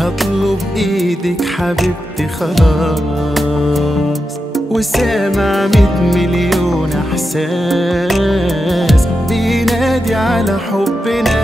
هطلب إيدك حبيبتي خلاص. وسامع ميت مليون إحساس. بينادي على حبنا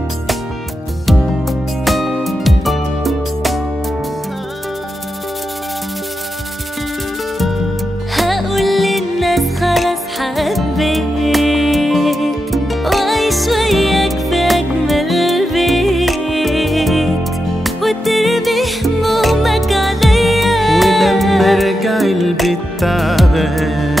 قلبي التعبان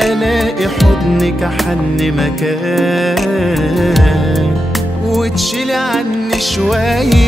ألاقي حضنك حن مكان. وتشيلي عني شوية.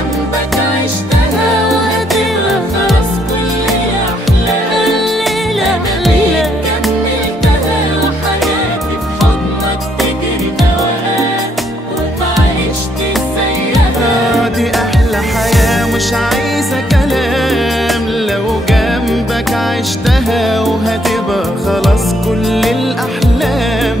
عايزة كلام لو جنبك عشتها وهتبقى خلاص كل الأحلام.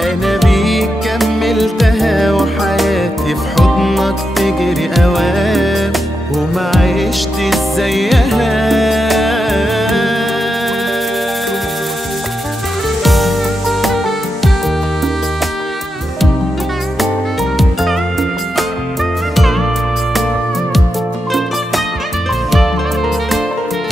أنا بيك كملتها وحياتي في حضنك تجري أوام. وما عشت زيها